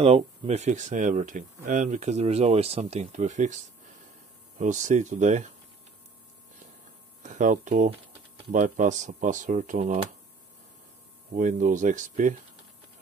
Hello, me fixing everything. And because there is always something to be fixed, we'll see today how to bypass a password on a Windows XP.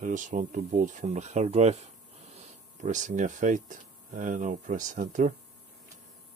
I just want to boot from the hard drive, pressing F8 and I'll press enter.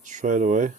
Straight away,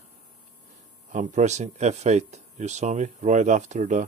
I'm pressing F8. You saw me right after the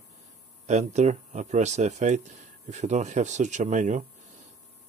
enter, I press F8. If you don't have such a menu,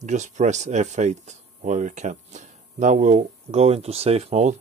just press F8 while you can. Now we'll go into safe mode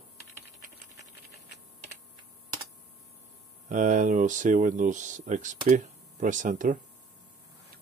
and we'll see Windows XP. Press enter.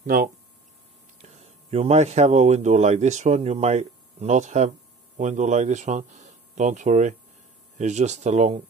Now you might have a window like this one, you might not have window like this one. Don't worry, it's just a long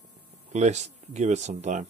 list. Give it some time.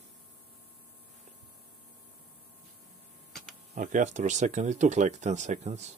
Okay, after a second, it took like 10 seconds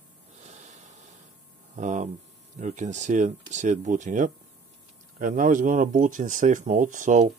um, you can see it, see it booting up. And now it's going to boot in safe mode so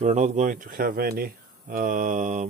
we're not going to have any uh,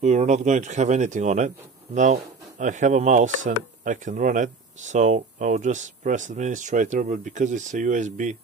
we're not going to have anything on it. Now I have a mouse and I can run it so I'll just press administrator but because it's a USB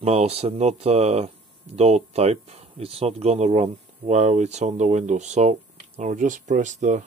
mouse and not a dot type it's not gonna run while it's on the Windows so I'll just press the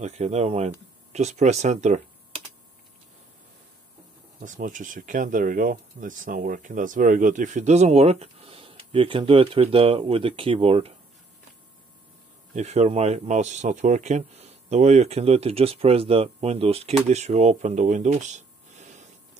okay never mind. Just press enter. As much as you can there we go. It's not working. That's very good. If it doesn't work you can do it with the with the keyboard. If your my mouse is not working the way you can do it is just press the Windows key. This will open the Windows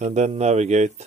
and then navigate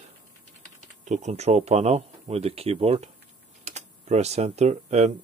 to control panel with the keyboard press enter and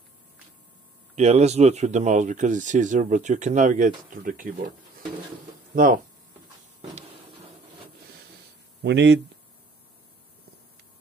yeah let's do it with the mouse because it's easier but you can navigate through the keyboard. Now we need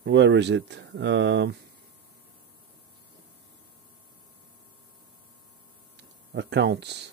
where is it? Um, accounts.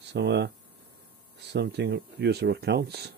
Some uh, something user accounts.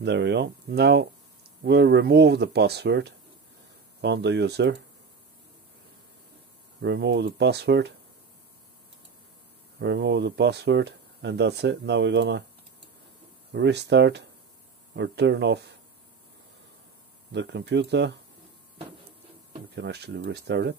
There we go. Now we'll remove the password on the user. Remove the password. Remove the password and that's it. Now we're gonna restart or turn off the computer. We can actually restart it.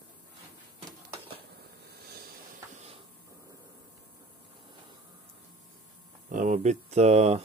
I'm a bit uh,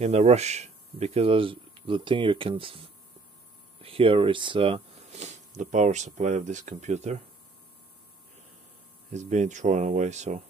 in a rush because the thing you can hear is uh, the power supply of this computer. Is being thrown away so.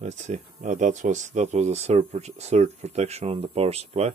Let's see. Uh, that was that was a surge, surge protection on the power supply.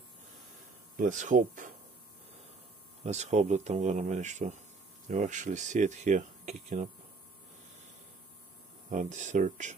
Let's hope let's hope that I'm gonna manage to you actually see it here kicking up. Anti-surge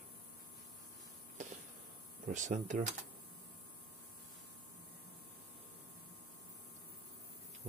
press enter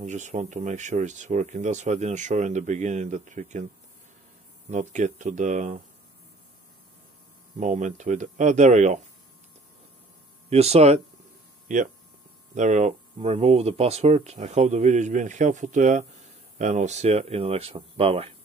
I just want to make sure it's working. That's why I didn't show in the beginning that we can not get to the moment with oh there we go. You saw it? Yep. There we go. Remove the password. I hope the video has been helpful to you and I'll see you in the next one. Bye bye